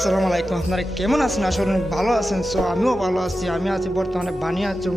আসসালামু আলাইকুম। আপনারা কেমন আছেন? আসলে ভালো আছেন। সো আমিও ভালো আছি। আমি আছি বর্তমানে বানিয়াচং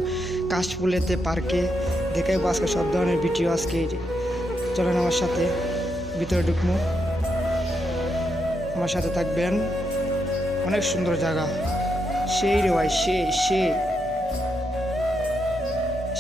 কাশফুলেতে পার্কে। দেখাই আজকে সব ধরনের ভিডিও আজকে। চলেন আমার সাথে। ভিতরে ঢুকবো। আমার সাথে থাকবেন। অনেক সুন্দর জায়গা। সেই রে ভাই, সে সে।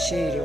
সেই রে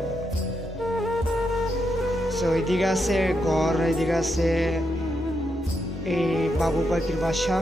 সো এইদিকে আছে ঘর এইদিকে আছে এই বাবু পাখির বাসা।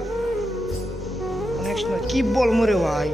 অনেক সুন্দর কি বলব রে ভাই?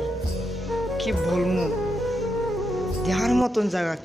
কি বলব দেহার মতন জায়গা।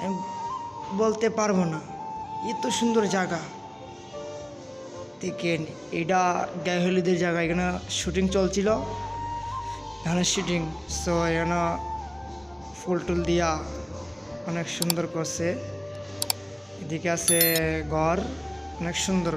আমি বলতে পারব না। এত সুন্দর জায়গা। দেখেন এটা গায়েহলিদের জায়গা। এখানে শুটিং চলছিল। এখানে শুটিং। সো এখানে ফুল টুল দিয়া অনেক সুন্দর করছে। এদিকে আছে ঘর। অনেক সুন্দর।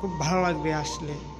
খুব ভালো লাগবে আসলে।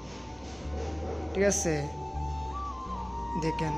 ঠিক আছে? দেখেন,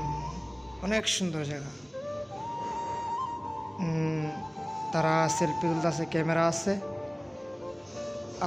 অনেক সুন্দর জায়গা। তারা সেলফি তুলতেছে ক্যামেরা আছে।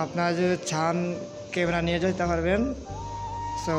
আপনারা যদি চান ক্যামেরা নিয়ে যেতে পারবেন। সো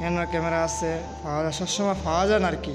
এখানে ক্যামেরা আছে, পাওয়া যায়, সবসময় পাওয়া যায় না আর কি।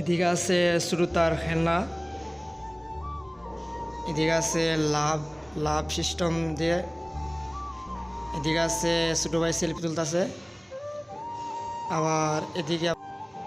এদিকে আছে শ্রুতার খেলনা। এদিকে আছে লাভ লাভ সিস্টেম দিয়ে এদিকে আছে ছোটো ভাই সেলফি তুলতেছে। আবার এদিকে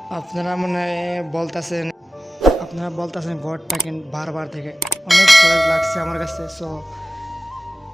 আপনারা মনে বলতেছেন আপনারা বলতেছেন ঘরটা কিন বারবার থেকে অনেক চয়েস লাগছে আমার কাছে। সো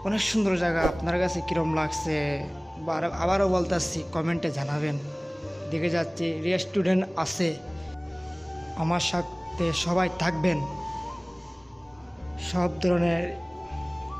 অনেক সুন্দর জায়গা আপনার কাছে কীরকম লাগছে? বার- আবারও বলতেছি কমেন্টে জানাবেন। দেখে যাচ্ছি রেস্টুরেন্ট আছে। আমার সাথে সবাই থাকবেন। সব ধরনের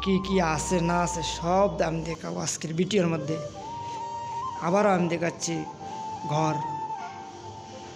কি কি আছে, না আছে, সব আমি দেখাবো আজকের ভিডিওর মধ্যে। আবারও আমি দেখাচ্ছি ঘর।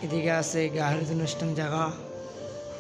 এদিকে আছে গাড়ি অনুষ্ঠান জায়গা,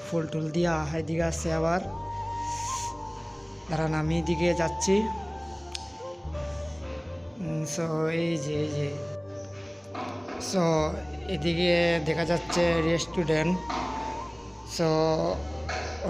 ফুল টুল দিয়া এদিকে আছে আবার। দাঁড়ান, আমি এদিকে যাচ্ছি। সো এই যে এই যে। সো এদিকে দেখা যাচ্ছে রেস্টুরেন্ট সো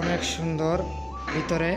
অনেক সুন্দর ভিতরে।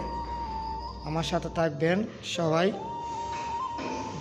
আমার সাথে থাকবেন সবাই।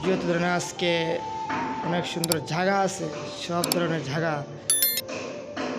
যেহেতু ধরনের আজকে অনেক সুন্দর জায়গা আছে, সব ধরনের জায়গা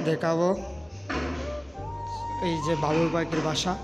দেখাবো। এই যে বাবুর পাখির বাসা।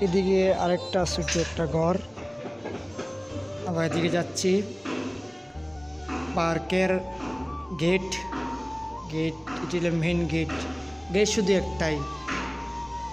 এদিকে আরেকটা ছোট্ট একটা ঘর। আবার এদিকে যাচ্ছি। পার্কের গেট। গেট, এটি মেন গেট গেট শুধু একটাই।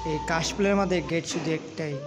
এই কাশফুলের মধ্যে গেট শুধু একটাই।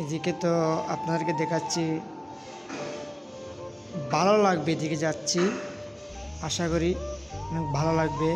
এদিকে তো আপনাদেরকে দেখাচ্ছি, ভালো লাগবে এদিকে যাচ্ছি, আশা করি অনেক ভালো লাগবে।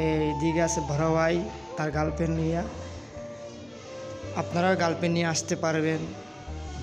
এইদিকে আছে ভাই, তার গার্লফ্রেন্ড নিয়ে। আপনারাও গার্লফ্রেন্ড নিয়ে আসতে পারবেন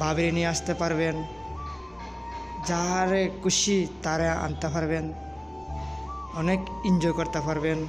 বাবিরে নিয়ে আসতে পারবেন। যার খুশি তারা আনতে পারবেন, অনেক এনজয় করতে পারবেন,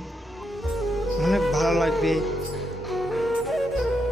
অনেক ভালো লাগবে।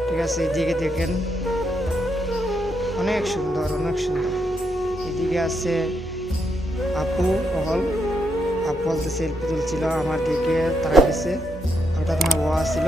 ঠিক আছে, এদিকে দেখেন। অনেক সুন্দর অনেক সুন্দর। এদিকে আছে আপু, অহল। আপু বলতে সেলফি তুলছিল, আমার দিকে তারা গেছে। ওটা তোমার বয়া ছিল।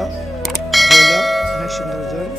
অনেক সুন্দর জয়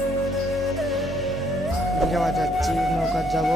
এদিকে যাচ্ছি নৌকা যাব।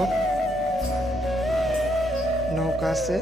নৌকা আছে।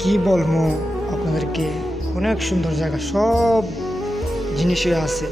কি বলব আপনাদেরকে? অনেক সুন্দর জায়গা, সব জিনিসই আছে।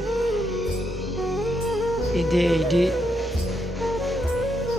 ঈদে ঈদে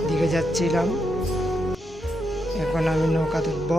দিকে যাচ্ছিলাম। এখন আমি নৌকা তুলব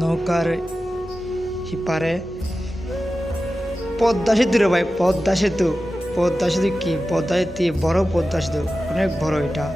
নৌকার হিপারে পদ্মা সেতু রে ভাই, পদ্মা সেতু। পদ্মা সেতু কি? পদ্মা সেতু বড় পদ্মা সেতু। অনেক বড় এটা।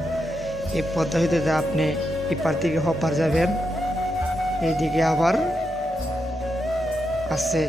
এই পদ্মা সেতুতে আপনি এপার থেকে হপার যাবেন। এইদিকে আবার আছে